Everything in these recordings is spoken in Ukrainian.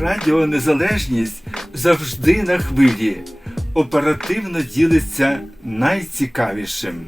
Радіо Незалежність завжди на хвилі. Оперативно ділиться найцікавішим.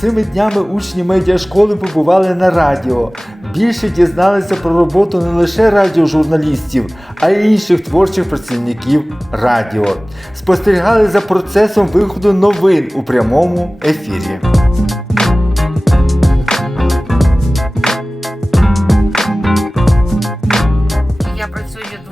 Цими днями учні медіашколи побували на радіо. Більше дізналися про роботу не лише радіожурналістів, а й інших творчих працівників радіо. Спостерігали за процесом виходу новин у прямому ефірі.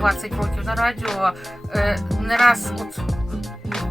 20 років на радіо. Е, Не раз от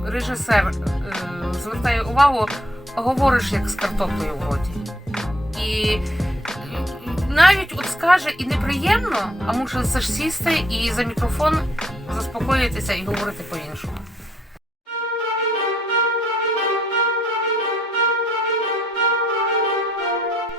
режисер е, звертає увагу, говориш як з картоплею в роті. І навіть от скаже і неприємно, а мусиш сісти і за мікрофон заспокоїтися і говорити по-іншому.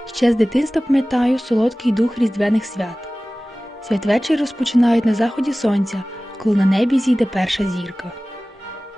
Ще з дитинства пам'ятаю солодкий дух різдвяних свят. Святвечір розпочинають на заході сонця, коли на небі зійде перша зірка.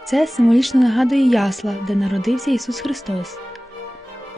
Це символічно нагадує ясла, де народився Ісус Христос.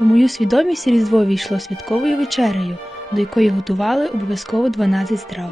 У мою свідомість Різдво війшло святковою вечерею, до якої готували обов'язково 12 страв.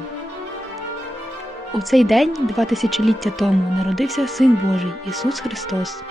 У цей день, два тисячоліття тому, народився Син Божий Ісус Христос.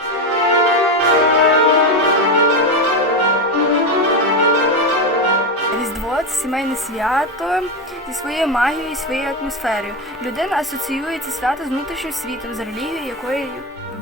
Сімейне свято зі своєю магією і своєю атмосферою. Людина асоціює це свято з внутрішнім світом, з релігією, якої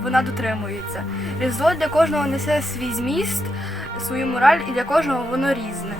вона дотримується. Різдво для кожного несе свій зміст, свою мораль, і для кожного воно різне.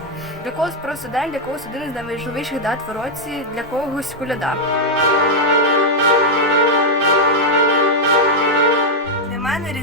Для когось просто день, для когось один із найважливіших дат в році, для когось коляда.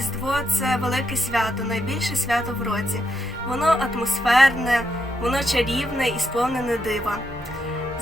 Різдво це велике свято, найбільше свято в році. Воно атмосферне, воно чарівне і сповнене дива.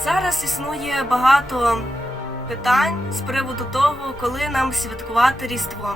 Зараз існує багато питань з приводу того, коли нам святкувати Різдво.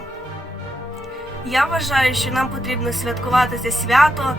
Я вважаю, що нам потрібно святкувати це свято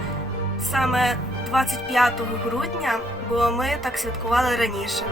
саме 25 грудня, бо ми так святкували раніше.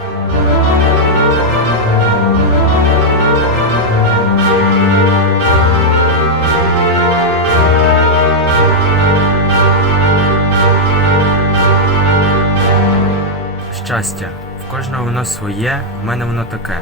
Щастя. В кожного воно своє, в мене воно таке.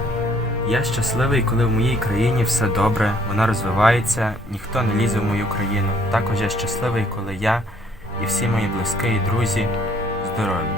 Я щасливий, коли в моїй країні все добре, вона розвивається, ніхто не лізе в мою країну. Також я щасливий, коли я і всі мої близькі і друзі здорові.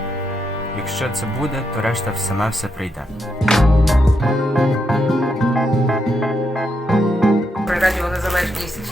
Якщо це буде, то решта саме все прийде. При Радіо Незалежність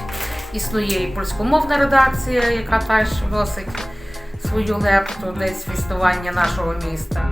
існує і польськомовна редакція, яка теж вносить свою лепту десь в існування нашого міста.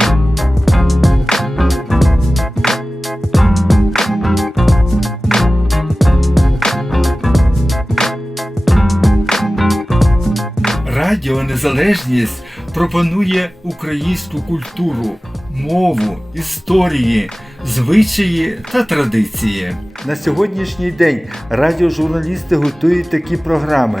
Радіо Незалежність пропонує українську культуру, мову, історії, звичаї та традиції. На сьогоднішній день радіожурналісти готують такі програми: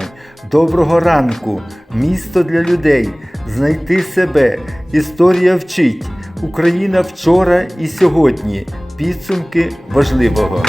Доброго ранку, Місто для людей, Знайти себе, Історія вчить, Україна вчора і сьогодні. Підсумки важливого.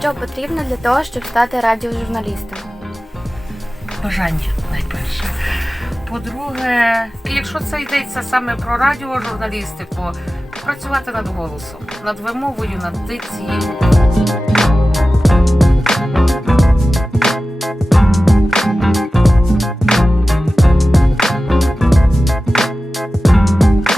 Що потрібно для того, щоб стати радіожурналістом? Бажання найперше. По-друге, якщо це йдеться саме про радіожурналістику, працювати над голосом, над вимовою, над дицією.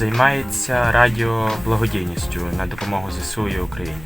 Займається радіо благодійністю на допомогу ЗСУ і Україні?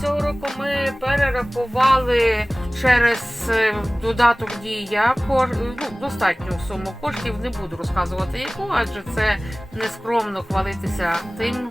Цього року ми перерахували через е, додаток дія ну, достатню суму коштів. Не буду розказувати яку, адже це нескромно хвалитися тим,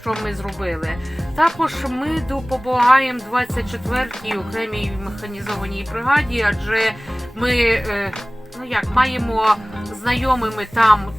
що ми зробили. Також ми допомагаємо 24-й окремій механізованій бригаді, адже ми е, ну як маємо знайомими там.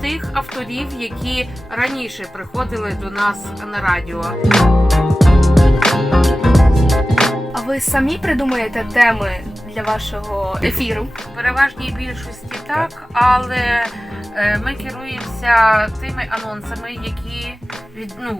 Тих авторів, які раніше приходили до нас на радіо. А ви самі придумуєте теми для вашого ефіру? В переважній більшості так, але е, ми керуємося тими анонсами, які від ну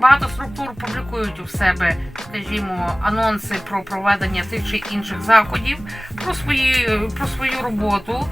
багато структур публікують у себе, скажімо, анонси про проведення тих чи інших заходів, про свої про свою роботу.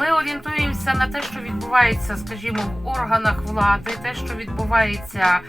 Ми орієнтуємося на те, що відбувається, скажімо, в органах влади, те, що відбувається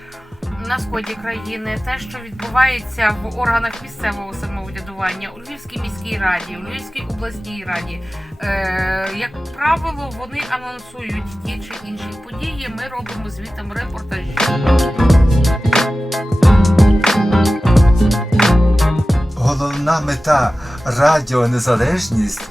на сході країни, те, що відбувається в органах місцевого самоврядування, у Львівській міській раді, у Львівській обласній раді. Е, як правило, вони анонсують ті чи інші події. Ми робимо звітом репортажі. Головна мета Радіо Незалежність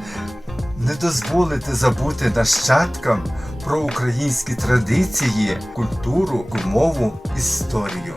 не дозволити забути нащадкам про українські традиції, культуру, мову, історію.